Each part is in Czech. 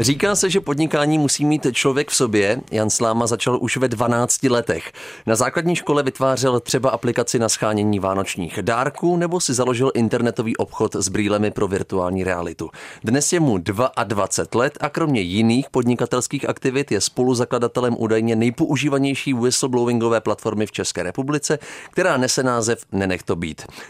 Říká se, že podnikání musí mít člověk v sobě. Jan Sláma začal už ve 12 letech. Na základní škole vytvářel třeba aplikaci na schánění vánočních dárků nebo si založil internetový obchod s brýlemi pro virtuální realitu. Dnes je mu 22 let a kromě jiných podnikatelských aktivit je spoluzakladatelem údajně nejpoužívanější whistleblowingové platformy v České republice, která nese název Nenech to být.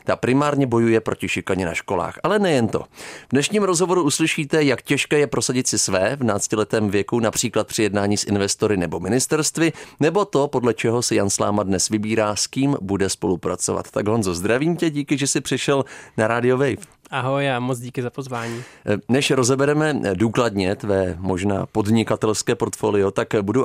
Ta primárně bojuje proti šikaně na školách, ale nejen to. V dnešním rozhovoru uslyšíte, jak těžké je prosadit si své své v náctiletém věku, například při jednání s investory nebo ministerstvy, nebo to, podle čeho si Jan Sláma dnes vybírá, s kým bude spolupracovat. Tak Honzo, zdravím tě, díky, že jsi přišel na Radio Wave. Ahoj a moc díky za pozvání. Než rozebereme důkladně tvé možná podnikatelské portfolio, tak budu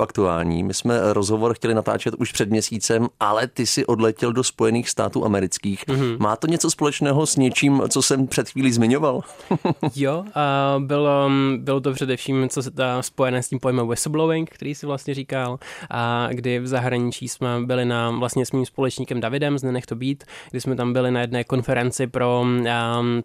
aktuální. My jsme rozhovor chtěli natáčet už před měsícem, ale ty si odletěl do Spojených států amerických. Mm-hmm. Má to něco společného s něčím, co jsem před chvílí zmiňoval? jo, a bylo, bylo to především co se dá spojené s tím pojmem whistleblowing, který si vlastně říkal, a kdy v zahraničí jsme byli na vlastně s mým společníkem Davidem z Nenech to být, kdy jsme tam byli na jedné konferenci pro um,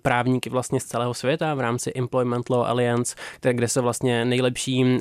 právníky vlastně z celého světa v rámci Employment Law Alliance, kde se vlastně nejlepší um,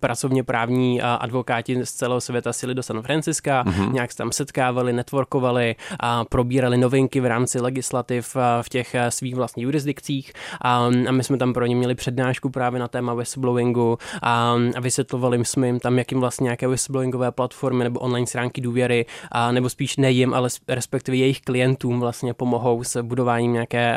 pracovně právní advokáti z celého světa sili do San Franciska, mm-hmm. nějak se tam setkávali, networkovali a probírali novinky v rámci legislativ v těch svých vlastních jurisdikcích a, a my jsme tam pro ně měli přednášku právě na téma whistleblowingu a, a vysvětlovali jsme jim tam, jakým vlastně nějaké whistleblowingové platformy nebo online stránky důvěry, a, nebo spíš ne jim, ale respektive jejich klientům vlastně pomohou s budováním nějaké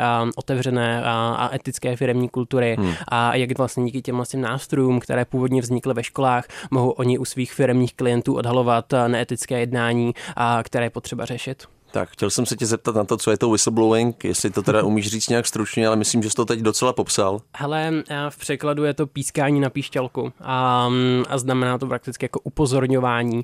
a, otevřené a, a etické firmní kultury hmm. a jak vlastně díky těm vlastně nástrojům, které původně vznikly ve školách, mohou oni u svých firmních klientů odhalovat neetické jednání, a které je potřeba řešit. Tak, chtěl jsem se tě zeptat na to, co je to whistleblowing, jestli to teda umíš říct nějak stručně, ale myslím, že jsi to teď docela popsal. Hele, v překladu je to pískání na píšťalku a, a znamená to prakticky jako upozorňování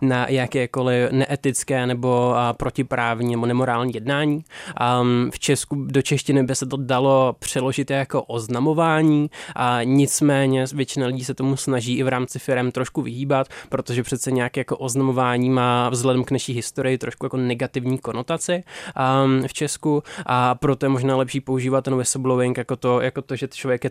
na jakékoliv neetické nebo protiprávní nebo nemorální jednání. A v Česku do češtiny by se to dalo přeložit jako oznamování, a nicméně většina lidí se tomu snaží i v rámci firm trošku vyhýbat, protože přece nějaké jako oznamování má vzhledem k naší historii trošku jako negativní konotaci um, v Česku a proto je možná lepší používat ten whistleblowing jako to, jako to, že člověk je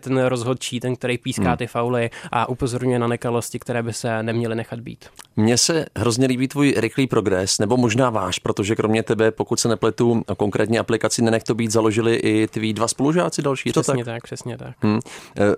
ten rozhodčí, ten, který píská hmm. ty fauly a upozorňuje na nekalosti, které by se neměly nechat být. Mně se hrozně líbí tvůj rychlý progres, nebo možná váš, protože kromě tebe, pokud se nepletu, konkrétně aplikaci Nenech to být, založili i tví dva spolužáci další. Přesně to tak? tak, přesně tak. Hmm.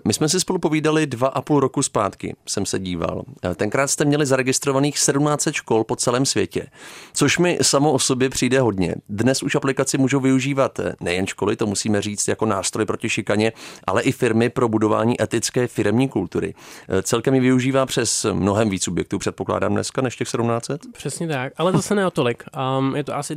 My jsme si spolu povídali dva a půl roku zpátky, jsem se díval. E, tenkrát jste měli zaregistrovaných 17 škol po celém světě, což mi samo o sobě přijde přijde hodně. Dnes už aplikaci můžou využívat nejen školy, to musíme říct jako nástroj proti šikaně, ale i firmy pro budování etické firmní kultury. Celkem ji využívá přes mnohem víc subjektů, předpokládám dneska, než těch 1700? Přesně tak, ale zase ne o tolik. Um, je to asi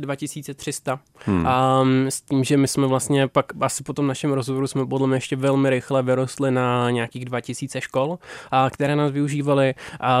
2300. Hmm. Um, s tím, že my jsme vlastně pak asi po tom našem rozhovoru jsme podle mě ještě velmi rychle vyrostli na nějakých 2000 škol, a které nás využívaly,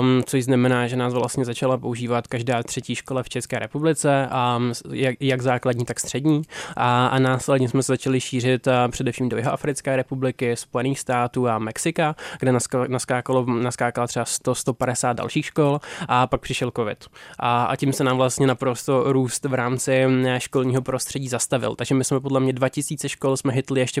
um, což znamená, že nás vlastně začala používat každá třetí škola v České republice a jak, jak základní, tak střední. A, a následně jsme se začali šířit a především do Jihoafrické republiky, Spojených států a Mexika, kde naskákalo, naskákala třeba 100-150 dalších škol a pak přišel covid. A, a tím se nám vlastně naprosto růst v rámci školního prostředí zastavil. Takže my jsme podle mě 2000 škol jsme hitli ještě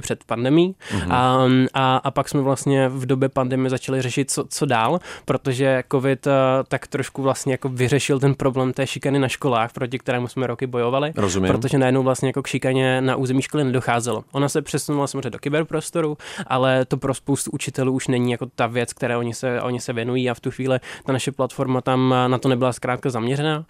před pandemí mm-hmm. a, a, a pak jsme vlastně v době pandemie začali řešit, co, co dál, protože covid tak trošku vlastně jako vyřešil ten problém té šikany na školách, proti kterému jsme roky bojovali, Rozumím. protože najednou vlastně jako k šikaně na území školy nedocházelo. Ona se přesunula samozřejmě do kyberprostoru, ale to pro spoustu učitelů už není jako ta věc, které oni se, oni se věnují a v tu chvíli ta naše platforma tam na to nebyla zkrátka zaměřená.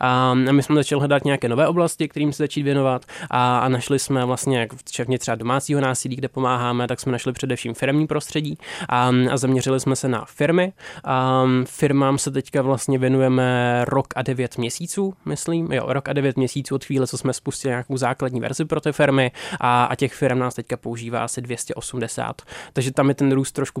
A my jsme začali hledat nějaké nové oblasti, kterým se začít věnovat a, a našli jsme vlastně, jak včetně třeba domácího násilí, kde pomáháme, tak jsme našli především firmní prostředí a, a zaměřili jsme se na firmy. A firmám se teďka vlastně věnujeme rok a devět měsíců, myslím, jo, rok a devět měsíců měsíců od chvíle, co jsme spustili nějakou základní verzi pro ty firmy a, a těch firm nás teďka používá asi 280. Takže tam je ten růst trošku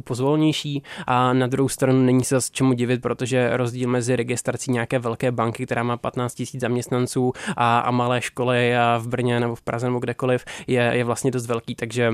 pozvolnější a na druhou stranu není se zase čemu divit, protože rozdíl mezi registrací nějaké velké banky, která má 15 000 zaměstnanců a, a malé školy a v Brně nebo v Praze nebo kdekoliv je, je vlastně dost velký. Takže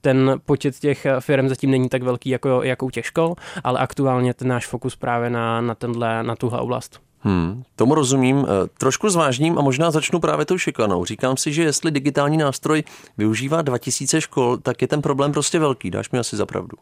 ten počet těch firm zatím není tak velký jako, jako u těch škol, ale aktuálně ten náš fokus právě na, na, tenhle, na tuhle oblast. Hmm, tomu rozumím. Eh, trošku zvážním a možná začnu právě tou šikanou. Říkám si, že jestli digitální nástroj využívá 2000 škol, tak je ten problém prostě velký. Dáš mi asi za pravdu.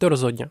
To rozhodně.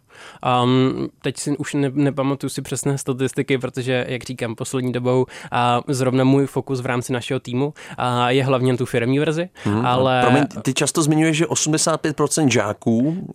Um, teď si už ne, nepamatuju si přesné statistiky, protože, jak říkám, poslední dobou a zrovna můj fokus v rámci našeho týmu a je hlavně tu firmní verzi, hmm, ale... Promiň, ty často zmiňuješ, že 85% žáků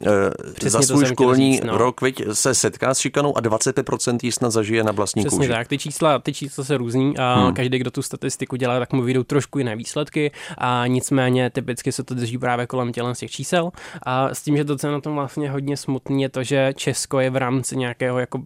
e, za svůj školní říct, no. rok viď, se setká s šikanou a 25% jí snad zažije na vlastní Přesně kůži. tak, ty čísla, ty čísla se různí a hmm. každý, kdo tu statistiku dělá, tak mu vyjdou trošku jiné výsledky a nicméně typicky se to drží právě kolem tělen z těch čísel a s tím, že to, co na tom vlastně hodně smutné, smutný je to, že Česko je v rámci nějakého jako,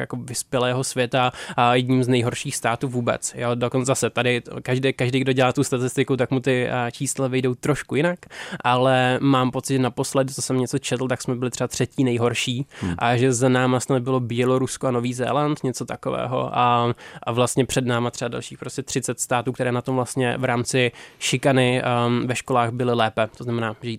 jako vyspělého světa a jedním z nejhorších států vůbec. Jo, dokonce zase tady každý, každý, kdo dělá tu statistiku, tak mu ty čísla vyjdou trošku jinak, ale mám pocit, že naposledy, co jsem něco četl, tak jsme byli třeba třetí nejhorší hmm. a že za náma snad bylo Bělorusko a Nový Zéland, něco takového a, a vlastně před náma třeba dalších prostě 30 států, které na tom vlastně v rámci šikany um, ve školách byly lépe, to znamená, že jí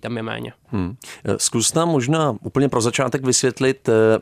tam je méně. Hmm. Zkus nám možná úplně pro začátek vysvětlit, eh,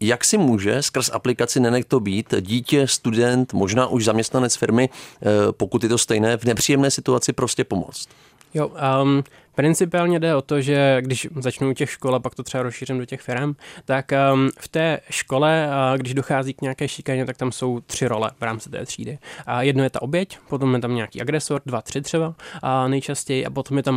jak si může skrz aplikaci Nenek to být dítě, student, možná už zaměstnanec firmy, eh, pokud je to stejné, v nepříjemné situaci prostě pomoct? Jo, um, Principiálně jde o to, že když začnu u těch škol a pak to třeba rozšířím do těch firm, tak um, v té škole, uh, když dochází k nějaké šikaně, tak tam jsou tři role v rámci té třídy. A jedno je ta oběť, potom je tam nějaký agresor, dva, tři třeba, a nejčastěji, a potom je tam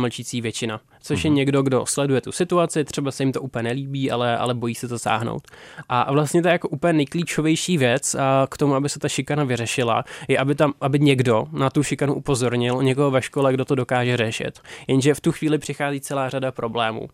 mlčící většina, což mm-hmm. je mhm. někdo, kdo sleduje tu situaci, třeba se jim to úplně nelíbí, ale, ale bojí se to sáhnout. A vlastně to je jako úplně nejklíčovější věc a k tomu, aby se ta šikana vyřešila, je, aby tam, aby někdo na tu šikanu upozornil, někoho ve škole, kdo to dokáže řešit. Jenže v tu chvíli chvíli přichází celá řada problémů.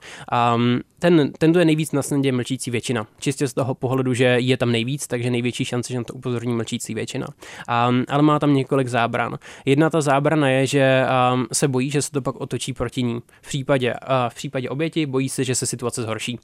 Um, ten, ten, je nejvíc na snadě mlčící většina. Čistě z toho pohledu, že je tam nejvíc, takže největší šance, že na to upozorní mlčící většina. Um, ale má tam několik zábran. Jedna ta zábrana je, že um, se bojí, že se to pak otočí proti ní. V případě, uh, v případě oběti bojí se, že se situace zhorší.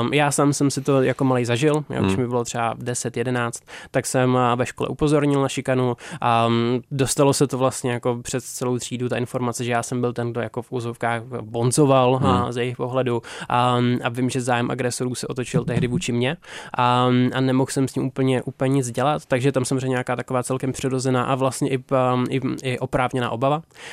Um, já sám jsem si to jako malý zažil, já, když hmm. mi bylo třeba 10, 11, tak jsem ve škole upozornil na šikanu a um, dostalo se to vlastně jako přes celou třídu ta informace, že já jsem byl ten, kdo jako v úzovkách bonzoval hmm. a, z jejich pohledu a, a vím, že zájem agresorů se otočil tehdy vůči mně a, a nemohl jsem s ním úplně, úplně nic dělat, takže tam samozřejmě nějaká taková celkem přirozená a vlastně i, i, i oprávněná obava.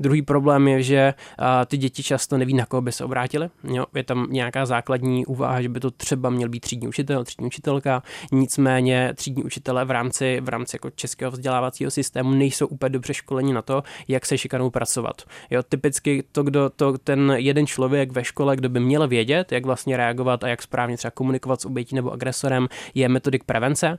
Druhý problém je, že a, ty děti často neví, na koho by se obrátili. Jo, je tam nějaká základní úvaha, že by to třeba měl být třídní učitel, třídní učitelka, nicméně třídní učitelé v rámci, v rámci jako českého vzdělávacího systému nejsou úplně dobře školeni na to, jak se šikanou pracovat. Jo, typicky to, kdo to, ten jeden člověk ve škole, kdo by měl vědět, jak vlastně reagovat a jak správně třeba komunikovat s obětí nebo agresorem, je metodik prevence,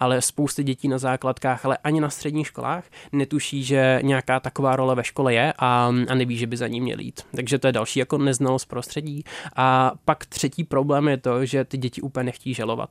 ale spousty dětí na základkách, ale ani na středních školách netuší, že nějaká taková role ve škole je a, a neví, že by za ní měl jít. Takže to je další jako neznalost prostředí. A pak třetí problém je to, že ty děti úplně nechtí žalovat.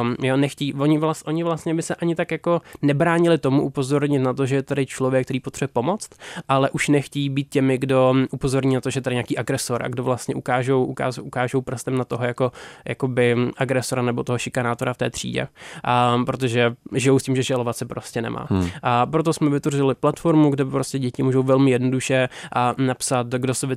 Um, jo, nechtí, oni, vlast, oni vlastně by se ani tak jako nebránili tomu upozornit na to, že je tady člověk, který potřebuje pomoct, ale už nechtí být těmi, kdo upozorní na to, že tady nějaký agresor a kdo vlastně ukážou, ukážou, ukážou prstem na toho jako jakoby agresora nebo toho šikanátora v té třídě. A, protože žijou s tím, že žalovat se prostě nemá. Hmm. A proto jsme vytvořili platformu, kde prostě děti můžou velmi jednoduše a napsat, kdo se ve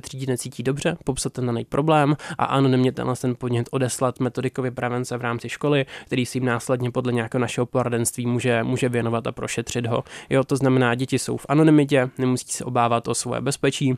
třídě necítí dobře, popsat ten daný problém a anonymně tenhle ten podnět odeslat metodikově prevence v rámci školy, který si jim následně podle nějakého našeho poradenství může, může věnovat a prošetřit ho. Jo, to znamená, děti jsou v anonymitě, nemusí se obávat o svoje bezpečí,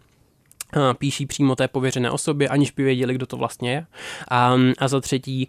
píší přímo té pověřené osobě, aniž by věděli, kdo to vlastně je. A, a za třetí,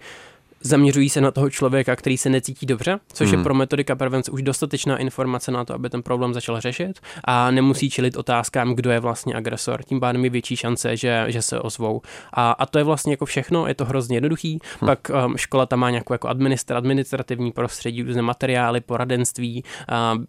zaměřují se na toho člověka, který se necítí dobře, což hmm. je pro metodika prevence už dostatečná informace na to, aby ten problém začal řešit a nemusí čelit otázkám, kdo je vlastně agresor. Tím pádem je větší šance, že, že se ozvou. A, a to je vlastně jako všechno, je to hrozně jednoduchý. Hmm. Pak um, škola tam má nějakou jako administra, administrativní prostředí, různé materiály, poradenství.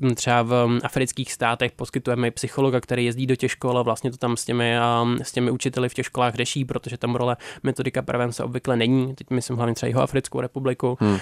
Um, třeba v um, afrických státech poskytujeme i psychologa, který jezdí do těch škol a vlastně to tam s těmi, um, s těmi učiteli v těch školách řeší, protože tam role metodika prevence obvykle není. Teď myslím hlavně třeba jeho Středoafrickou republiku. Hmm.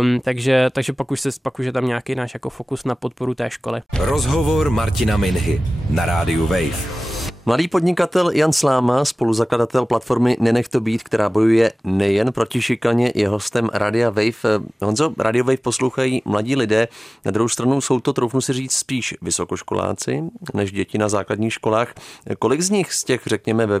Um, takže, takže pak už, se, pak už je tam nějaký náš jako fokus na podporu té školy. Rozhovor Martina Minhy na rádiu Wave. Mladý podnikatel Jan Sláma, spoluzakladatel platformy Nenech to být, která bojuje nejen proti šikaně, je hostem Radia Wave. Honzo, Radio Wave poslouchají mladí lidé, na druhou stranu jsou to, troufnu si říct, spíš vysokoškoláci než děti na základních školách. Kolik z nich z těch, řekněme, ve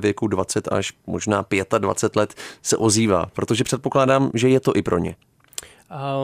věku 20 až možná 25 let se ozývá? Protože předpokládám, že je to i pro ně.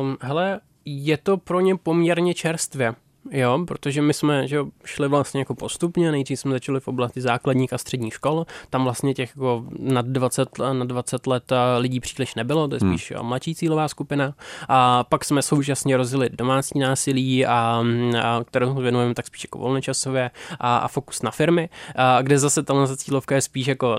Um, hele, je to pro ně poměrně čerstvě. Jo, protože my jsme že šli vlastně jako postupně, nejdřív jsme začali v oblasti základních a středních škol, tam vlastně těch jako nad 20, nad 20 let eh, lidí příliš nebylo, to je hmm. spíš hmm. mladší cílová skupina. A pak jsme současně rozjeli domácí násilí, a, a kterou věnujeme tak spíš jako volnočasově a, a fokus na firmy, a, kde zase tam cílovka je spíš jako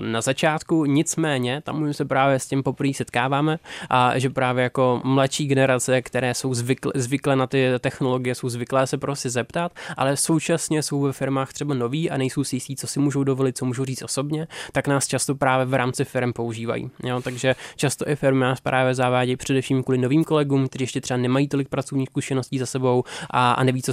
na začátku, nicméně tam se právě s tím poprvé setkáváme a že právě jako mladší generace, které jsou zvykle, zvykle na ty technologie, jsou zvyklé se pro si zeptat, ale současně jsou ve firmách třeba noví a nejsou si jistí, co si můžou dovolit, co můžou říct osobně, tak nás často právě v rámci firm používají. Jo? Takže často i firmy nás právě zavádějí především kvůli novým kolegům, kteří ještě třeba nemají tolik pracovních zkušeností za sebou a, a neví, co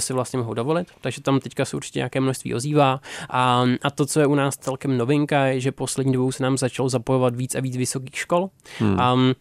si vlastně mohou dovolit. Takže tam teďka se určitě nějaké množství ozývá. A, a to, co je u nás celkem novinka, je, že poslední dobou se nám začalo zapojovat víc a víc vysokých škol. Hmm. Um,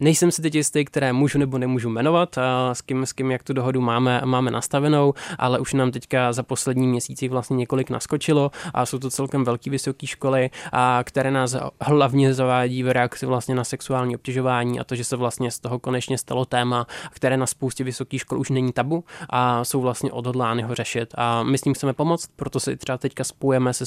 Nejsem si teď jistý, které můžu nebo nemůžu jmenovat, a s kým, s kým jak tu dohodu máme, máme nastavenou, ale už nám teďka za poslední měsíci vlastně několik naskočilo a jsou to celkem velké vysoké školy, a které nás hlavně zavádí v reakci vlastně na sexuální obtěžování a to, že se vlastně z toho konečně stalo téma, které na spoustě vysokých škol už není tabu a jsou vlastně odhodlány ho řešit. A my s tím chceme pomoct, proto se třeba teďka spojeme se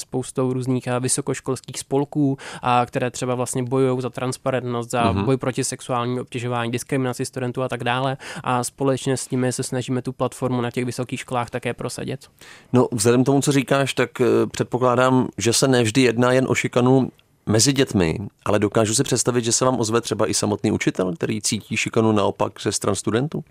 spoustou různých vysokoškolských spolků, a které třeba vlastně bojují za transparentnost, za uh-huh. boj proti sexuální sexuální obtěžování, diskriminaci studentů a tak dále. A společně s nimi se snažíme tu platformu na těch vysokých školách také prosadit. No, vzhledem k tomu, co říkáš, tak eh, předpokládám, že se nevždy jedná jen o šikanu mezi dětmi, ale dokážu si představit, že se vám ozve třeba i samotný učitel, který cítí šikanu naopak ze stran studentů?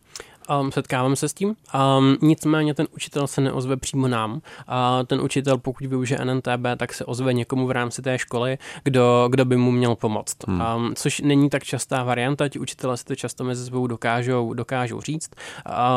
Um, setkávám se s tím. Um, nicméně ten učitel se neozve přímo nám. A ten učitel, pokud využije NNTB, tak se ozve někomu v rámci té školy, kdo, kdo by mu měl pomoct. Hmm. Um, což není tak častá varianta, ti učitelé si to často mezi sebou dokážou, dokážou říct.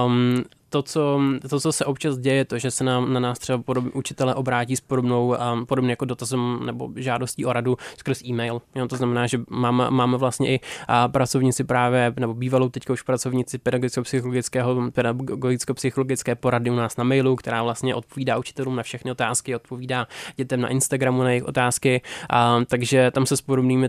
Um, to co, to, co se občas děje, to, že se nám na nás třeba podob, učitele obrátí s podobnou, um, podobně jako dotazem nebo žádostí o radu skrz e-mail. Jo, to znamená, že máme, máme vlastně i uh, pracovníci právě, nebo bývalou teďka už pracovníci pedagogicko-psychologického, pedagogicko-psychologické porady u nás na mailu, která vlastně odpovídá učitelům na všechny otázky, odpovídá dětem na Instagramu na jejich otázky, uh, takže tam se s podobnými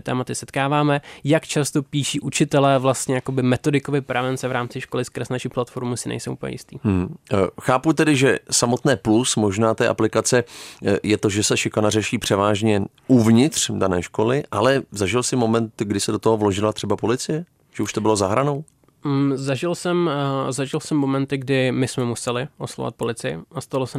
tématy setkáváme. Jak často píší učitelé vlastně jakoby metodikově prevence v rámci školy skrz naši platformu si nejsou úplně jistý. Hmm. Eh, chápu tedy, že samotné plus možná té aplikace eh, je to, že se šikana řeší převážně uvnitř dané školy, ale zažil si moment, kdy se do toho vložila třeba policie? Že už to bylo zahranou? Mm, zažil jsem, uh, zažil jsem momenty, kdy my jsme museli oslovat policii a stalo se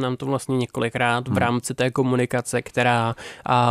nám to vlastně několikrát v hmm. rámci té komunikace, která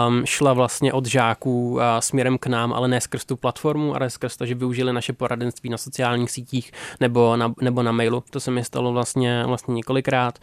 um, šla vlastně od žáků uh, směrem k nám, ale ne skrz tu platformu, ale skrz to, že využili naše poradenství na sociálních sítích nebo na, nebo na mailu. To se mi stalo vlastně, vlastně několikrát,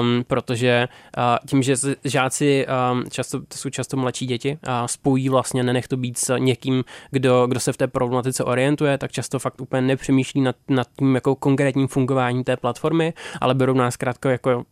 um, protože uh, tím, že žáci um, často, to jsou často mladší děti a spojí vlastně, nenech to být s někým, kdo, kdo se v té problematice orientuje, tak často fakt úplně nepřemýšlí přemýšlí nad, nad tím jako konkrétním fungováním té platformy, ale berou nás krátko jako,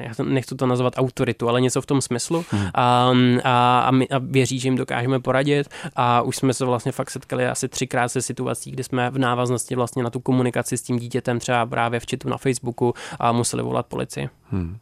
já nechci to nazvat autoritu, ale něco v tom smyslu hmm. a, a, a, my, a věří, že jim dokážeme poradit a už jsme se vlastně fakt setkali asi třikrát se situací, kdy jsme v návaznosti vlastně na tu komunikaci s tím dítětem třeba právě v chatu na Facebooku a museli volat policii. Hmm.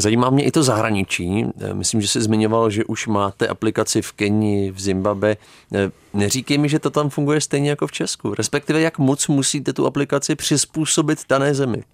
Zajímá mě i to zahraničí. Eh, myslím, že jsi zmiňoval, že už máte aplikaci v Keni, v Zimbabwe. Eh, neříkej mi, že to tam funguje stejně jako v Česku. Respektive, jak moc musíte tu aplikaci přizpůsobit dané zemi?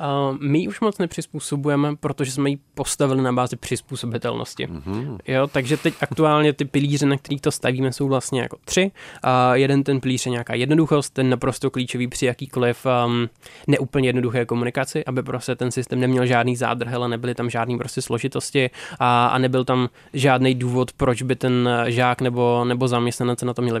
Uh, my už moc nepřizpůsobujeme, protože jsme ji postavili na bázi přizpůsobitelnosti. Mm-hmm. Jo, takže teď aktuálně ty pilíře, na kterých to stavíme, jsou vlastně jako tři. Uh, jeden ten pilíř je nějaká jednoduchost, ten naprosto klíčový při jakýkoliv um, neúplně jednoduché komunikaci, aby prostě ten systém neměl žádný zádrhel, nebyly tam žádný prostě složitosti a, a nebyl tam žádný důvod, proč by ten žák nebo, nebo zaměstnanec na to měl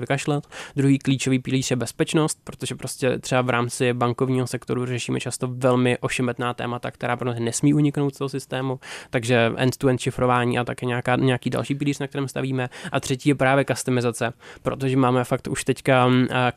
vykašlat. Druhý klíčový pilíř je bezpečnost, protože prostě třeba v rámci bankovního sektoru řešíme často velmi ošemetná témata, která prostě nesmí uniknout z toho systému, takže end-to-end šifrování a také nějaká, nějaký další pilíř, na kterém stavíme. A třetí je právě customizace, protože máme fakt už teďka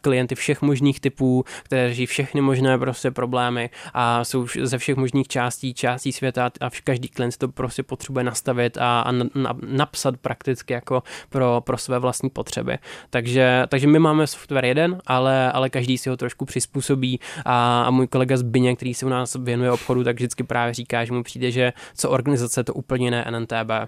klienty všech možných typů, které žijí všechny možné prostě problémy a jsou ze všech možných částí, částí světa a každý klient to prostě potřebuje nastavit a, a na, napsat prakticky jako pro, pro své vlastní potřeby. Takže, takže my máme software jeden, ale, ale každý si ho trošku přizpůsobí a, a můj kolega Zbyně, který se u nás věnuje obchodu, tak vždycky právě říká, že mu přijde, že co organizace to úplně ne NNTB, a,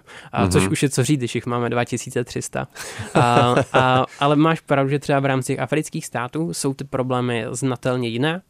mm-hmm. což už je co říct, když jich máme 2300. A, a, ale máš pravdu, že třeba v rámci afrických států jsou ty problémy znatelně jiné.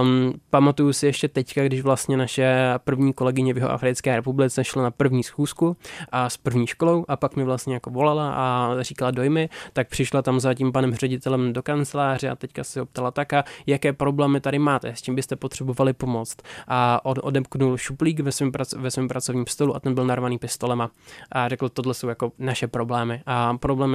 Um, pamatuju si ještě teďka, když vlastně naše první kolegyně v jeho Africké republice šla na první schůzku a s první školou a pak mi vlastně jako volala a říkala dojmy, tak přišla tam za tím panem ředitelem do kanceláře a teďka se optala taka, jaké problémy tady máte, s čím byste potřebovali pomoct. A od, odemknul šuplík ve svém, prac, ve svém pracovním stolu a ten byl narvaný pistolema. A řekl, tohle jsou jako naše problémy. A problém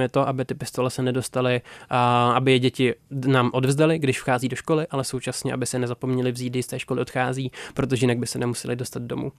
je to, aby ty pistole se nedostaly, a aby je děti nám odvzdali, když vchází do školy, ale současně, aby se nezapomněli vzít, když z té školy odchází, protože jinak by se nemuseli dostat domů.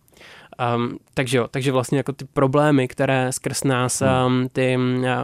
Um, takže jo, takže vlastně jako ty problémy, které skrz nás um, ty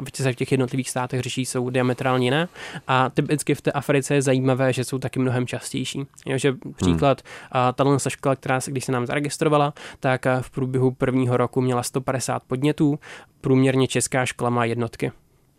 v těch jednotlivých státech řeší, jsou diametrálně jiné. A typicky v té Africe je zajímavé, že jsou taky mnohem častější. Jo, že příklad, hmm. Ta škola, která se, když se nám zaregistrovala, tak v průběhu prvního roku měla 150 podnětů, průměrně česká škola má jednotky.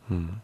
Hmm.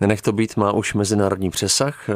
Nenech to být má už mezinárodní přesah.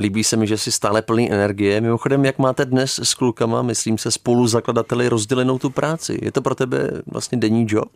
Líbí se mi, že si stále plný energie. Mimochodem, jak máte dnes s klukama, myslím se, spolu zakladateli rozdělenou tu práci? Je to pro tebe vlastně denní job?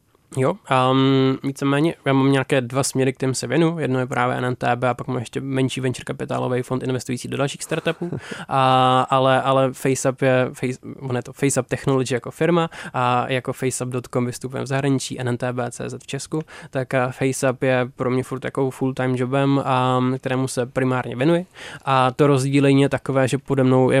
Jo, um, víceméně já mám nějaké dva směry, kterým se věnu. Jedno je právě NNTB a pak mám ještě menší venture kapitálový fond investující do dalších startupů. A, ale, ale FaceUp je, face, je to FaceUp Technology jako firma a jako FaceUp.com vystupujeme v zahraničí, NNTB.cz v Česku, tak FaceUp je pro mě furt takovou full-time jobem, a, kterému se primárně věnuji. A to rozdílení je takové, že pode mnou je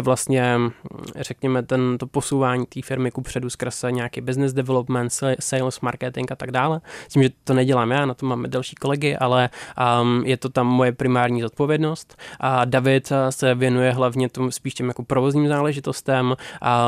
vlastně, řekněme, ten, to posouvání té firmy ku předu skrz nějaký business development, sales, marketing, marketing a tak dále. Myslím, že to nedělám já, na to máme další kolegy, ale um, je to tam moje primární zodpovědnost. A David uh, se věnuje hlavně tomu spíš těm jako provozním záležitostem,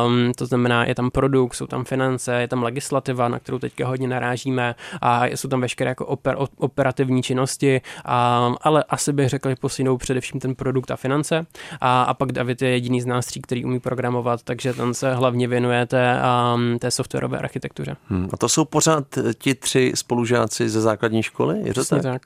um, to znamená, je tam produkt, jsou tam finance, je tam legislativa, na kterou teďka hodně narážíme a jsou tam veškeré jako oper, operativní činnosti, um, ale asi bych řekl, že posínou především ten produkt a finance. A, a pak David je jediný z nás tří, který umí programovat, takže ten se hlavně věnuje té, um, té softwarové architektuře. Hmm, a to jsou pořád ti tři spolužáci ze základní školy? Je to tak? tak?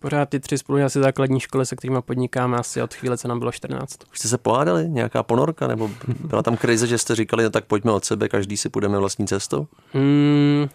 Pořád ty tři spolužáci základní školy, se kterými podnikáme asi od chvíle, co nám bylo 14. Už jste se pohádali? Nějaká ponorka? Nebo byla tam krize, že jste říkali, no tak pojďme od sebe, každý si půjdeme vlastní cestou? Mm,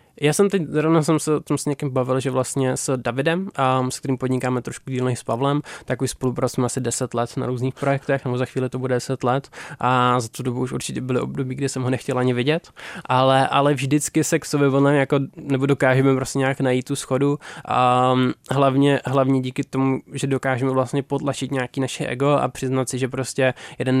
já jsem teď, zrovna jsem se tom s někým bavil, že vlastně s Davidem, a s kterým podnikáme trošku díl s Pavlem, tak už spolupracujeme asi 10 let na různých projektech, nebo za chvíli to bude 10 let. A za tu dobu už určitě byly období, kdy jsem ho nechtěl ani vidět, ale, ale vždycky se k sobě volném jako, nebo dokážeme prostě nějak najít tu schodu a hlavně, hlavně díky tomu, že dokážeme vlastně potlačit nějaký naše ego a přiznat si, že prostě jeden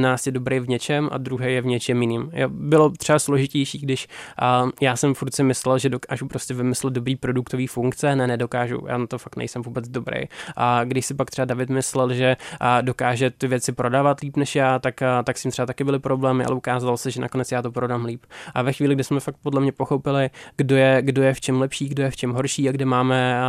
nás je dobrý v něčem a druhý je v něčem jiným. Bylo třeba složitější, když a já jsem furt si myslel, že dokážu prostě vymyslet dobrý produktový funkce, ne, nedokážu, já na to fakt nejsem vůbec dobrý. A když si pak třeba David myslel, že dokáže ty věci prodávat líp než já, tak, tak s tím třeba taky byly problémy, ale ukázalo se, že nakonec já to prodám líp. A ve chvíli, kdy jsme fakt podle mě pochopili, kdo je, kdo je v čem lepší, kdo je v čem horší a kde máme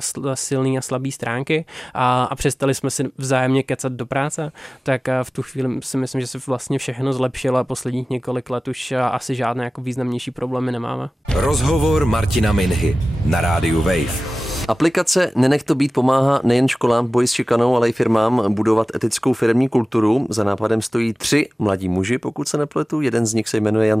silný a slabý stránky a, a přestali jsme si vzájemně kecat do práce, tak v tu chvíli si myslím, že se vlastně všechno zlepšilo a posledních několik let už asi žádné jako významnější problémy nemáme. Rozhovor Martina Minhy na rádiu Wave. Aplikace Nenech to být pomáhá nejen školám boji s šikanou, ale i firmám budovat etickou firmní kulturu. Za nápadem stojí tři mladí muži, pokud se nepletu. Jeden z nich se jmenuje Jan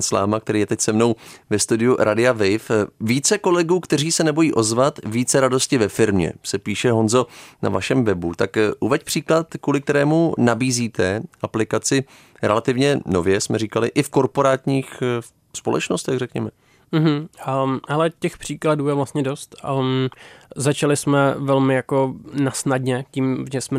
Sláma, který je teď se mnou ve studiu Radia Wave. Více kolegů, kteří se nebojí ozvat, více radosti ve firmě, se píše Honzo na vašem webu. Tak eh, uveď příklad, kvůli kterému nabízíte aplikaci relativně nově, jsme říkali, i v korporátních eh, společnostech, řekněme. Mm-hmm. Um, ale těch příkladů je vlastně dost. Um, Začali jsme velmi jako nasnadně tím, že jsme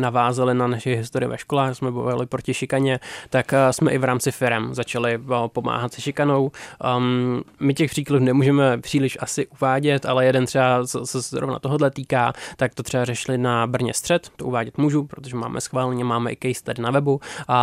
navázali na naši historii ve školách, jsme bojovali proti šikaně, tak eh, jsme i v rámci firm začali eh, pomáhat se šikanou. Um, my těch příkladů nemůžeme příliš asi uvádět, ale jeden třeba, co se zrovna tohohle týká, tak to třeba řešili na Brně střed, to uvádět můžu, protože máme schválně, máme i case tady na webu,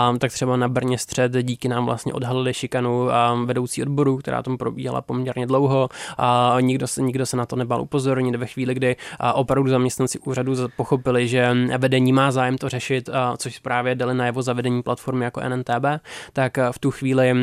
um, tak třeba na Brně střed díky nám vlastně odhalili šikanu um, vedoucí odboru, která tom probíhala poměrně dlouho a nikdo se, nikdo se na to nebal upozornit ve chvíli, kdy opravdu zaměstnanci úřadu pochopili, že vedení má zájem to řešit, což právě dali najevo zavedení platformy jako NNTB, tak v tu chvíli,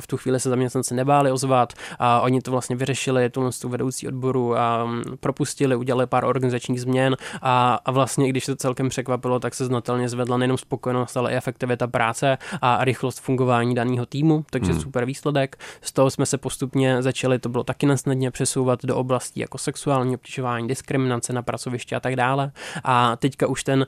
v tu chvíli se zaměstnanci nebáli ozvat a oni to vlastně vyřešili, tu, tu vedoucí odboru a propustili, udělali pár organizačních změn a, a vlastně, když to celkem překvapilo, tak se znatelně zvedla nejenom spokojenost, ale i efektivita práce a rychlost fungování daného týmu, takže hmm. super výsledek. Z toho jsme se postupně začali, to bylo taky nesnadně přesouvat do oblastí jako sexuální obtěžování, diskriminace, diskriminace na pracovišti a tak dále. A teďka už ten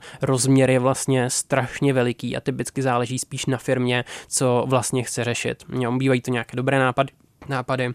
rozměr je vlastně strašně veliký a typicky záleží spíš na firmě, co vlastně chce řešit. Jo, bývají to nějaké dobré nápady, nápady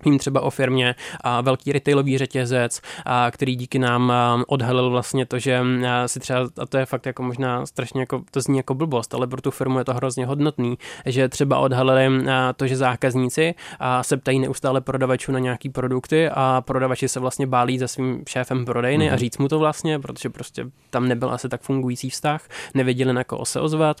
Vím třeba o firmě a velký retailový řetězec, a který díky nám odhalil vlastně to, že si třeba, a to je fakt jako možná strašně jako, to zní jako blbost, ale pro tu firmu je to hrozně hodnotný, že třeba odhalili to, že zákazníci se ptají neustále prodavačů na nějaký produkty a prodavači se vlastně bálí za svým šéfem prodejny mm-hmm. a mhm. říct mu to vlastně, protože prostě tam nebyl asi tak fungující vztah, nevěděli na koho se ozvat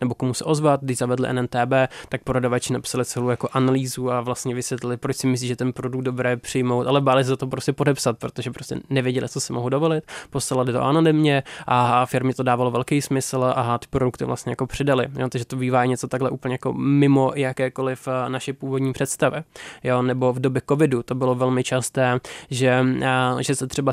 nebo komu se ozvat, když zavedli NNTB, tak prodavači napsali celou jako analýzu a vlastně vysvětlili, proč si myslí, že ten ten produkt dobré přijmout, ale báli se to prostě podepsat, protože prostě nevěděli, co si mohou dovolit, poslali to anonymně a firmě to dávalo velký smysl a ty produkty vlastně jako přidali. Jo, takže to bývá něco takhle úplně jako mimo jakékoliv eh, naše původní představy. Jo, nebo v době covidu to bylo velmi časté, že, eh, že se třeba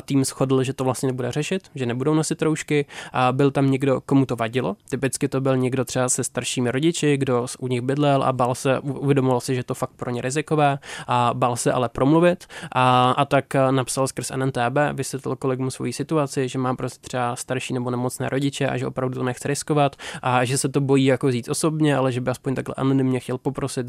tým shodl, že to vlastně nebude řešit, že nebudou nosit roušky a byl tam někdo, komu to vadilo. Typicky to byl někdo třeba se staršími rodiči, kdo u nich bydlel a bál se, uvědomoval si, že to fakt pro ně rizikové a bál se se ale promluvit a, a tak eh, napsal skrz NNTB, vysvětlil kolegům svoji situaci, že má prostě třeba starší nebo nemocné rodiče a že opravdu to nechce riskovat a že se to bojí jako říct osobně, ale že by aspoň takhle anonymně chtěl poprosit,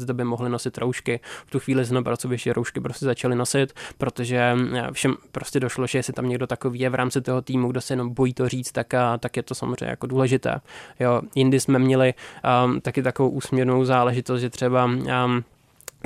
zda by mohli nosit roušky. V tu chvíli se na pracovišti roušky prostě začali nosit, protože eh, všem prostě došlo, že jestli tam někdo takový je v rámci toho týmu, kdo se jenom bojí to říct, tak, a, tak je to samozřejmě jako důležité. Jo, jindy jsme měli um, taky takovou úsměrnou záležitost, že třeba um,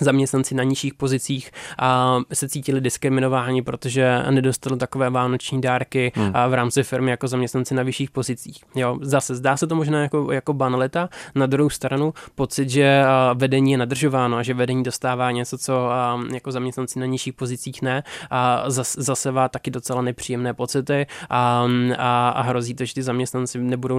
zaměstnanci na nižších pozicích a se cítili diskriminováni, protože nedostali takové vánoční dárky hmm. a v rámci firmy jako zaměstnanci na vyšších pozicích. Jo, zase zdá se to možná jako, jako banalita, na druhou stranu pocit, že vedení je nadržováno a že vedení dostává něco, co jako zaměstnanci na nižších pozicích ne a zasevá taky docela nepříjemné pocity a, a, a hrozí to, že ty zaměstnanci nebudou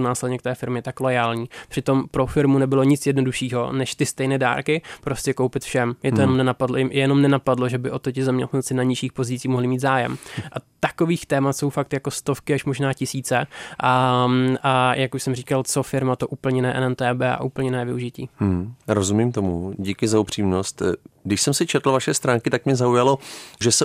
následně k té firmě tak lojální. Přitom pro firmu nebylo nic jednoduššího, než ty stejné dárky prostě koupit všem všem. Je to hmm. jenom nenapadlo, jenom nenapadlo, že by o to ti zaměstnanci na nižších pozicích mohli mít zájem. A takových témat jsou fakt jako stovky až možná tisíce. A, a jak už jsem říkal, co firma, to úplně ne NNTB a úplně ne využití. Hmm. Rozumím tomu. Díky za upřímnost. Když jsem si četl vaše stránky, tak mě zaujalo, že se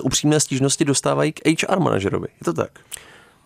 upřímné stížnosti dostávají k HR manažerovi. Je to tak?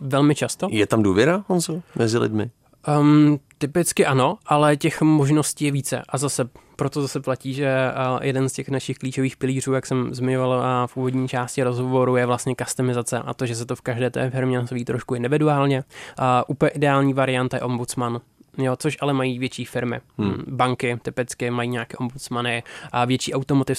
Velmi často. Je tam důvěra, Honzo, mezi lidmi? Um, typicky ano, ale těch možností je více. A zase proto zase platí, že jeden z těch našich klíčových pilířů, jak jsem zmiňoval v úvodní části rozhovoru, je vlastně customizace a to, že se to v každé té firmě nastaví trošku individuálně. A úplně ideální varianta je ombudsman jo, což ale mají větší firmy. Hmm. hmm. Banky typicky mají nějaké ombudsmany, a větší automotiv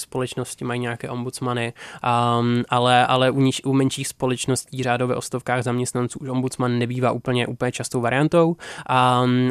společnosti mají nějaké ombudsmany, um, ale, ale u, niž, u menších společností řádově o stovkách zaměstnanců už ombudsman nebývá úplně, úplně častou variantou um,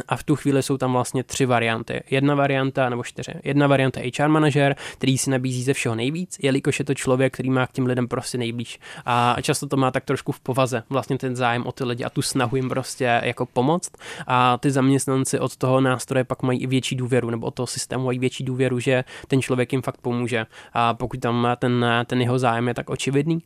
a v tu chvíli jsou tam vlastně tři varianty. Jedna varianta, nebo čtyři. Jedna varianta HR manažer, který si nabízí ze všeho nejvíc, jelikož je to člověk, který má k těm lidem prostě nejblíž. A často to má tak trošku v povaze, vlastně ten zájem o ty lidi a tu snahu jim prostě jako pomoct. A ty zaměstnanci zaměstnanci od toho nástroje pak mají i větší důvěru, nebo od toho systému mají větší důvěru, že ten člověk jim fakt pomůže. A pokud tam ten, ten jeho zájem je tak očividný.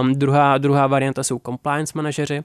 Um, druhá, druhá varianta jsou compliance manažeři.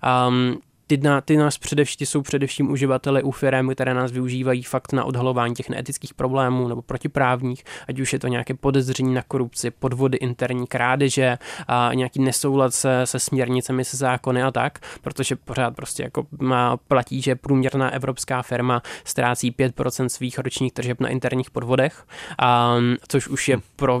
Um, ty, na, ty nás především jsou především uživateli u firm, které nás využívají fakt na odhalování těch neetických problémů nebo protiprávních, ať už je to nějaké podezření na korupci, podvody interní krádeže a nějaký nesoulad se, se směrnicemi, se zákony a tak, protože pořád prostě jako má, platí, že průměrná evropská firma ztrácí 5% svých ročních tržeb na interních podvodech, a, což už je pro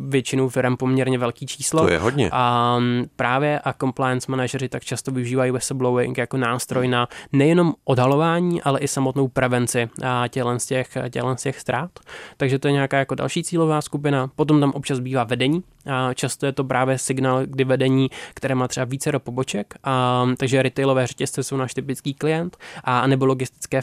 většinu firm poměrně velký číslo. To je hodně. A právě a compliance manažeři tak často využívají whistleblowing jako nástroj na nejenom odhalování, ale i samotnou prevenci tělen z těch, tělen z těch ztrát. Takže to je nějaká jako další cílová skupina. Potom tam občas bývá vedení. A často je to právě signál, kdy vedení, které má třeba více do poboček. A, takže retailové řetězce jsou náš typický klient a nebo logistické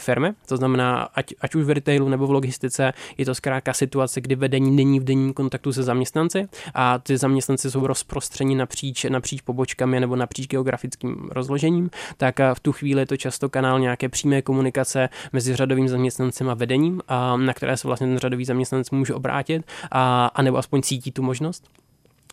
firmy. To znamená, ať, ať už v retailu nebo v logistice je to zkrátka situace, kdy vedení není v denním kontaktu se zaměstnanci a ty zaměstnanci jsou rozprostřeni napříč, napříč pobočkami nebo napříč geografickým rozložením, tak v tu chvíli je to často kanál nějaké přímé komunikace mezi řadovým zaměstnancem a vedením, a na které se vlastně ten řadový zaměstnanec může obrátit a, a nebo aspoň cítí tu možnost.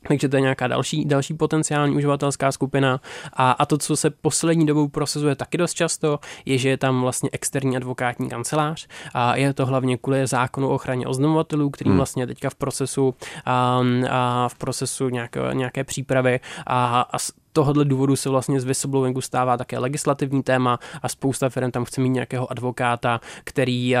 Takže to je nějaká další, další potenciální uživatelská skupina. A, a to, co se poslední dobou prosazuje taky dost často, je, že je tam vlastně externí advokátní kancelář. A je to hlavně kvůli zákonu o ochraně oznamovatelů, který hmm. vlastně teďka v procesu, a, a v procesu nějaké, nějaké přípravy a, a tohohle důvodu se vlastně z whistleblowingu stává také legislativní téma a spousta firm tam chce mít nějakého advokáta, který eh,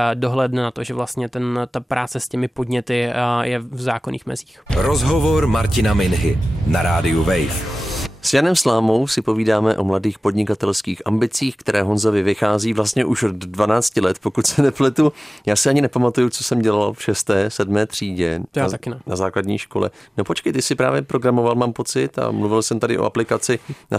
dohledne na to, že vlastně ten, ta práce s těmi podněty eh, je v zákonných mezích. Rozhovor Martina Minhy na rádiu Wave. S Janem Slámou si povídáme o mladých podnikatelských ambicích, které Honzovi vychází vlastně už od 12 let, pokud se nepletu. Já si ani nepamatuju, co jsem dělal v 6. 7. třídě Já na, taky ne. na základní škole. No počkej, ty si právě programoval, mám pocit, a mluvil jsem tady o aplikaci na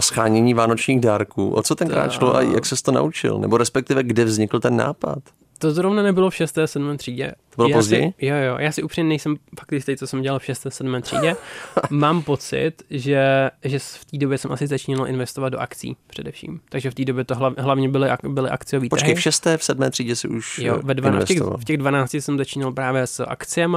schánění vánočních dárků. O co tenkrát šlo a jak se to naučil? Nebo respektive, kde vznikl ten nápad? To zrovna nebylo v 6. 7. třídě. To bylo já později? Si, jo, jo, já si upřímně nejsem fakt jistý, co jsem dělal v 6. 7. třídě. Mám pocit, že, že v té době jsem asi začínal investovat do akcí především. Takže v té době to hlav, hlavně byly, byly akciové Počkej, trhy. v 6. v 7. třídě si už Jo, ve 12, v, těch, v těch 12 jsem začínal právě s akciemi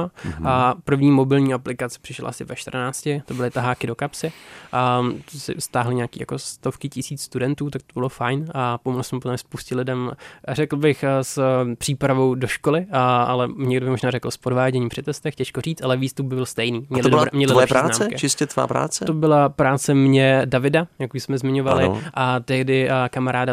mm-hmm. a první mobilní aplikace přišla asi ve 14, to byly taháky do kapsy a si stáhli nějaký jako stovky tisíc studentů, tak to bylo fajn a pomohl jsem potom spoustě lidem, řekl bych, s přípravou do školy, a, ale někdo by možná řekl s podváděním při testech, těžko říct, ale výstup byl stejný. Měli a to byla dobré, měli tvoje práce? Známky. Čistě tvá práce? To byla práce mě Davida, jak už jsme zmiňovali, ano. a tehdy a kamaráda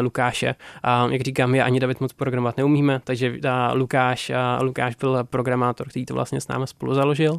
Lukáše. A jak říkám, já ani David moc programovat neumíme, takže a Lukáš, a Lukáš byl programátor, který to vlastně s námi spolu založil.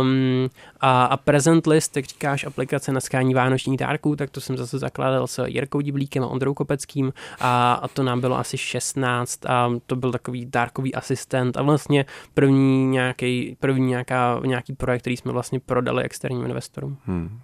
Um, a, a Present List, jak říkáš, aplikace na skání vánočních dárků, tak to jsem zase zakládal s Jirkou Diblíkem a Ondrou Kopeckým a, a to nám bylo asi 16 a to byl takový dárkový asistent a vlastně první nějaký, první nějaká, nějaký projekt, který jsme vlastně prodali externím investorům. Hmm.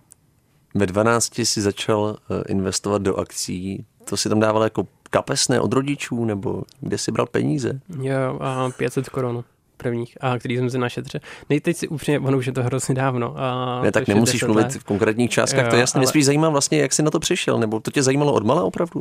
Ve 12 si začal eh, investovat do akcí, to si tam dával jako kapesné od rodičů, nebo kde si bral peníze? Jo, a 500 korun prvních, a který jsem si našetřil. Nej, teď si upřímně, ono už je to hrozně dávno. A ne, tak nemusíš mluvit let. v konkrétních částkách, jo, to jasně. Ale... Mě spíš zajímá vlastně, jak jsi na to přišel, nebo to tě zajímalo od mala opravdu?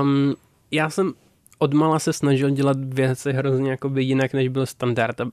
Um, já jsem odmala se snažil dělat věci hrozně jakoby jinak, než byl standard. A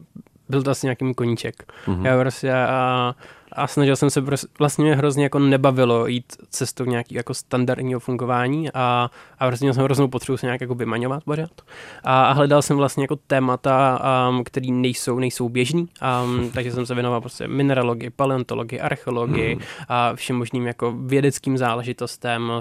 byl to asi nějaký koníček. Mm-hmm. Já prostě a, a snažil jsem se prostě, vlastně mě hrozně jako nebavilo jít cestou nějaký jako standardního fungování a, a vlastně jsem hroznou potřebu se nějak jako vymaňovat pořád. A, a hledal jsem vlastně jako témata, um, které nejsou, nejsou běžný, um, takže jsem se věnoval prostě mineralogii, paleontologii, archeologii hmm. a všem možným jako vědeckým záležitostem,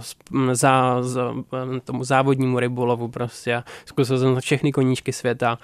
za, za, tomu závodnímu rybolovu prostě. Zkusil jsem všechny koníčky světa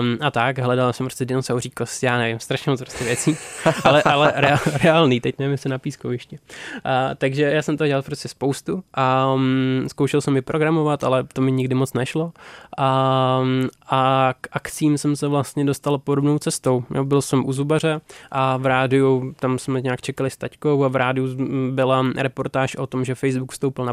um, a tak, hledal jsem prostě dinosauří kosti, já nevím, strašně moc prostě věcí, ale, ale reálný, teď nevím, jestli na pískovišti. A, takže já jsem to dělal prostě spoustu a um, zkoušel jsem i programovat, ale to mi nikdy moc nešlo. A, a k akcím jsem se vlastně dostal podobnou cestou. Jo, byl jsem u zubaře a v rádiu, tam jsme nějak čekali s taťkou a v rádiu byla reportáž o tom, že Facebook vstoupil na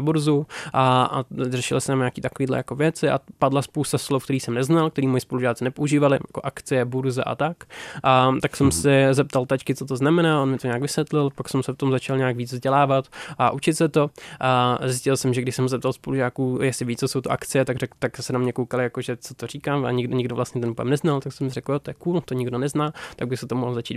burzu a, a řešil jsem nějaký takovýhle jako věci a padla spousta slov, který jsem neznal, který moji spolužáci nepoužívali, jako akcie, burza a tak. A, tak jsem se zeptal taťky, co to znamená. On mi to nějak vysvětlil, pak jsem se v tom začal nějak víc vzdělávat a učit se to. A zjistil jsem, že když jsem se zeptal spolužáků, jestli ví, co jsou to akcie, tak, řek, tak se na mě koukali, jako, že co to říkám a nikdo, nikdo vlastně ten pojem neznal, tak jsem řekl, jo, to je cool, to nikdo nezná, tak by se to mohl začít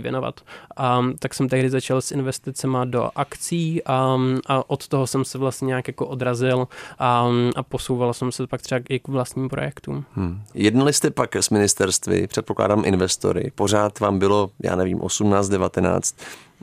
věnovat. A, tak jsem tehdy začal s investicemi do akcí a, a od toho jsem se vlastně nějak jako odrazil a, a posouval jsem se pak třeba i k vlastním projektům. Hmm. Jednali jste pak s ministerství, předpokládám investory, pořád vám bylo, já nevím, 18, 19.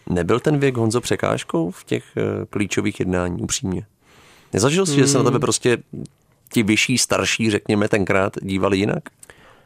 Nebyl ten věk Honzo překážkou v těch uh, klíčových jednání, upřímně? Nezažil jsi, hmm. že se na tebe prostě ti vyšší, starší, řekněme, tenkrát dívali jinak?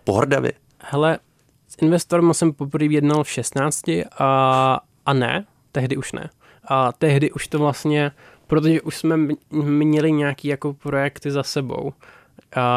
Pohrdavě? Hele, s investorem jsem poprvé jednal v 16 a, a ne, tehdy už ne. A tehdy už to vlastně, protože už jsme měli nějaký jako projekty za sebou.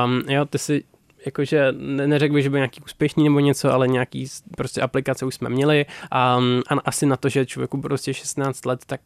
Um, jo, ty si jakože ne, neřekl bych, že byl nějaký úspěšný nebo něco, ale nějaký prostě aplikace už jsme měli a, a asi na to, že člověku prostě 16 let, tak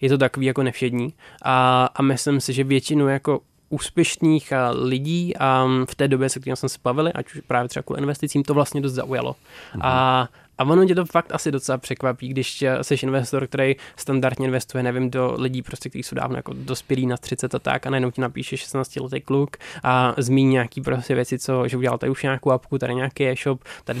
je to takový jako nevšední a, a myslím si, že většinu jako úspěšných lidí a v té době, se kterým jsme se bavili, ať už právě třeba kvůli investicím, to vlastně dost zaujalo. Mm-hmm. A a ono tě to fakt asi docela překvapí, když jsi investor, který standardně investuje, nevím, do lidí, prostě, kteří jsou dávno jako dospělí na 30 a tak, a najednou ti napíše 16 letý kluk a zmíní nějaký prostě věci, co, že udělal tady už nějakou apku, tady nějaký e-shop, tady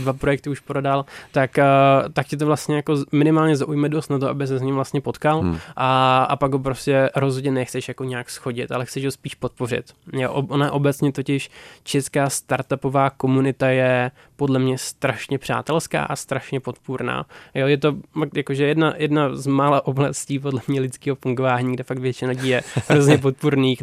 dva projekty už prodal, tak, uh, tak ti to vlastně jako minimálně zaujme dost na to, aby se s ním vlastně potkal hmm. a, a pak ho prostě rozhodně nechceš jako nějak schodit, ale chceš ho spíš podpořit. Je, ona obecně totiž česká startupová komunita je podle mě strašně přátelská a strašně podpůrná. Jo, je to jakože jedna, jedna z mála oblastí podle mě lidského fungování, kde fakt většina lidí je hrozně podpůrných,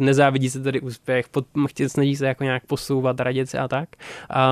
nezávidí se tady úspěch, pod, snaží se jako nějak posouvat, radit se a tak.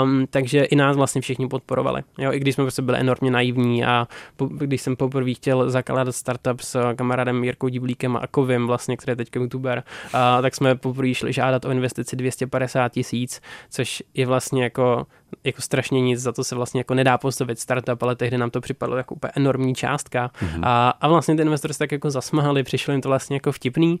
Um, takže i nás vlastně všichni podporovali. Jo, i když jsme prostě byli enormně naivní a po, když jsem poprvé chtěl zakládat startup s kamarádem Jirkou Divlíkem a Kovim, vlastně, který je teď youtuber, a, tak jsme poprvé šli žádat o investici 250 tisíc, což je vlastně jako jako strašně nic, za to se vlastně jako nedá postavit startup, ale tehdy nám to připadlo jako úplně enormní částka. Mm-hmm. A, a vlastně ty investoři tak jako zasmahali, přišlo jim to vlastně jako vtipný,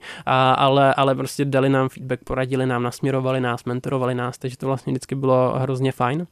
a, ale, ale prostě dali nám feedback, poradili nám, nasměrovali nás, mentorovali nás, takže to vlastně vždycky bylo hrozně fajn.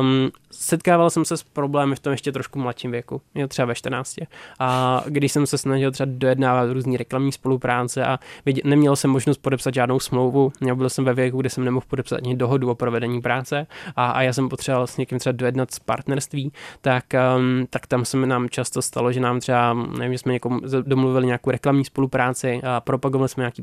Um, setkával jsem se s problémy v tom ještě trošku mladším věku, jo, třeba ve 14. A když jsem se snažil třeba dojednávat různý reklamní spolupráce a vidět, neměl jsem možnost podepsat žádnou smlouvu, já byl jsem ve věku, kde jsem nemohl podepsat ani dohodu o provedení práce a, a já jsem potřeboval s někým třeba dojednat z partnerství, tak, um, tak tam se nám často stalo, že nám třeba, nevím, že jsme někomu domluvili nějakou reklamní spolupráci a propagovali jsme nějaký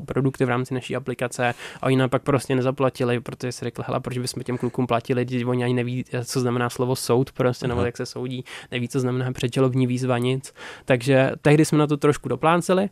produkty v rámci naší aplikace a oni nám pak prostě nezaplatili, protože si řekli, hele, proč bychom těm klukům platili, když oni ani neví, co znamená slovo soud, prostě, nebo jak se soudí, neví, co znamená předčelovní výzva, nic. Takže tehdy jsme na to trošku dopláceli,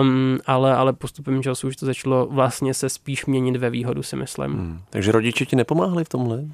um, ale, ale postupem času už to začalo vlastně se spíš měnit ve výhodu, si myslím. Hmm. Takže rodiče ti nepomáhali v tomhle?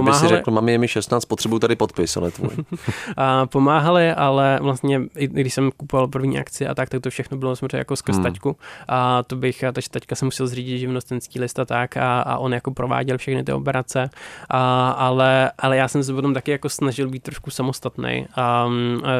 Pomáhali. Že by si řekl, mami je mi 16, potřebuju tady podpis, ale tvůj. a pomáhali, ale vlastně, když jsem kupoval první akci a tak, tak to všechno bylo samozřejmě jako skrz hmm. taťku. A to bych, takže taťka jsem musel zřídit živnostenský list a tak a, a on jako prováděl všechny ty operace. A, ale, ale já jsem se potom taky jako snažil být trošku samostatný a, a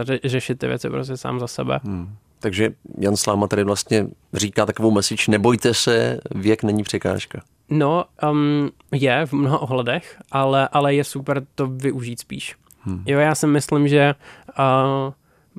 ře, řešit ty věci prostě sám za sebe. Hmm. Takže Jan Sláma tady vlastně říká takovou message, nebojte se, věk není překážka. No, um, je v mnoha ohledech, ale, ale je super to využít spíš. Hmm. Jo, já si myslím, že uh,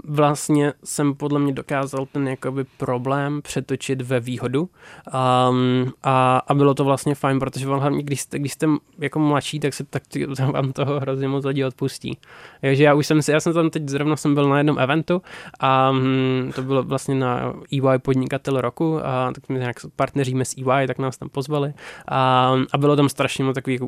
vlastně jsem podle mě dokázal ten jakoby problém přetočit ve výhodu um, a, a bylo to vlastně fajn, protože hlavně, když jste, když jste jako mladší, tak se tak vám toho hrozně moc lidí odpustí. Takže já už jsem si, já jsem tam teď zrovna jsem byl na jednom eventu a um, to bylo vlastně na EY podnikatel roku a tak my nějak partneříme s EY, tak nás tam pozvali a, a bylo tam strašně moc takových jako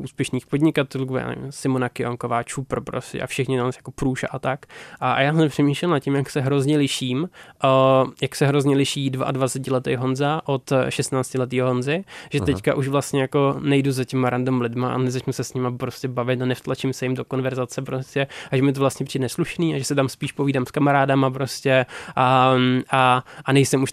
úspěšných podnikatelů, já nevím, Simona Kionková, Čupr prostě a všichni tam jako průša a tak. A, a já jsem přemýšlel tím, jak se hrozně liším, uh, jak se hrozně liší 22-letý Honza od 16-letého Honzy, že Aha. teďka už vlastně jako nejdu za těma random lidma a nezačnu se s nima prostě bavit a nevtlačím se jim do konverzace prostě a že mi to vlastně přijde neslušný a že se tam spíš povídám s kamarádama prostě a, a, a nejsem už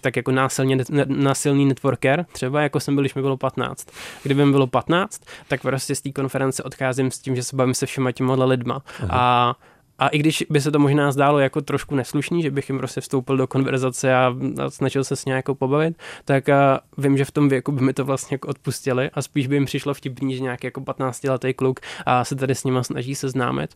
tak jako násilně, násilný networker, třeba jako jsem byl, když mi bylo 15. Kdyby mi bylo 15, tak prostě z té konference odcházím s tím, že se bavím se všema těma lidma Aha. a a i když by se to možná zdálo jako trošku neslušný, že bych jim prostě vstoupil do konverzace a, snažil se s ním jako pobavit, tak a vím, že v tom věku by mi to vlastně jako odpustili a spíš by jim přišlo vtipný, že nějaký jako 15-letý kluk a se tady s nima snaží seznámit.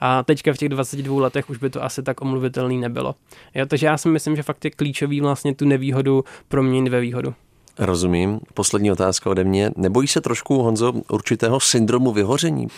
A teďka v těch 22 letech už by to asi tak omluvitelný nebylo. Jo, takže já si myslím, že fakt je klíčový vlastně tu nevýhodu proměnit ve výhodu. Rozumím. Poslední otázka ode mě. Nebojí se trošku, Honzo, určitého syndromu vyhoření?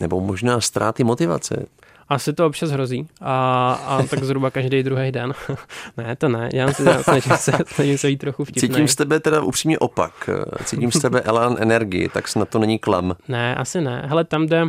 Nebo možná ztráty motivace? Asi to občas hrozí a, a tak zhruba každý druhý den. ne, to ne, já si snažím se, snažím se jít trochu vtipnej. Cítím z tebe teda upřímně opak. Cítím z tebe elán energii, tak snad to není klam. Ne, asi ne. Hele, tam jde,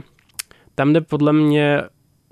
tam jde podle mě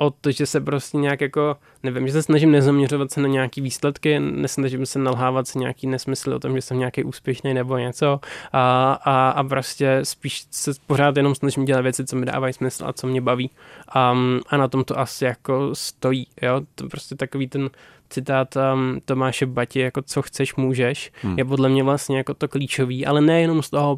o to, že se prostě nějak jako, nevím, že se snažím nezaměřovat se na nějaký výsledky, nesnažím se nalhávat se nějaký nesmysl o tom, že jsem nějaký úspěšný nebo něco. A, a, a prostě spíš se pořád jenom snažím dělat věci, co mi dávají smysl a co mě baví. A, a na tom to asi jako stojí, jo, to prostě takový ten citát um, Tomáše Bati, jako co chceš, můžeš, hmm. je podle mě vlastně jako to klíčový, ale nejenom z toho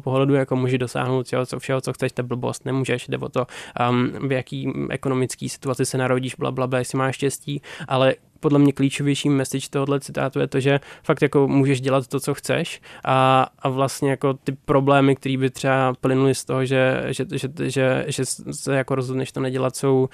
pohledu, jako můžeš dosáhnout všeho, co, všeho, co chceš, to blbost, nemůžeš, nebo to, um, v jaký ekonomický situaci se narodíš, bla, bla, bla, jestli máš štěstí, ale podle mě klíčovější message tohohle citátu je to, že fakt jako můžeš dělat to, co chceš a, a vlastně jako ty problémy, které by třeba plynuly z toho, že, že, že, že, že se jako rozhodneš to nedělat, jsou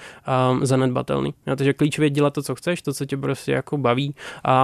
um, zanedbatelný. No, takže klíčově dělat to, co chceš, to, co tě prostě jako baví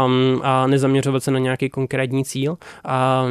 um, a nezaměřovat se na nějaký konkrétní cíl a,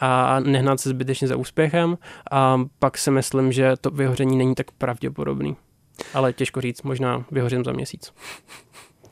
a nehnat se zbytečně za úspěchem a pak si myslím, že to vyhoření není tak pravděpodobný. Ale těžko říct, možná vyhořím za měsíc.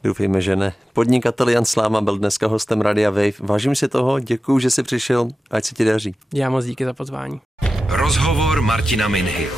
Doufejme, že ne. Podnikatel Jan Sláma byl dneska hostem Radia Wave. Vážím si toho, děkuji, že jsi přišel, ať se ti daří. Já moc díky za pozvání. Rozhovor Martina Minhy.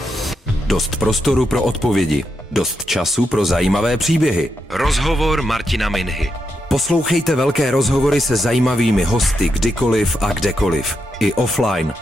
Dost prostoru pro odpovědi, dost času pro zajímavé příběhy. Rozhovor Martina Minhy. Poslouchejte velké rozhovory se zajímavými hosty kdykoliv a kdekoliv. I offline.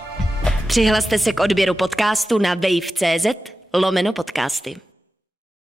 Přihlaste se k odběru podcastu na wave.cz lomeno podcasty.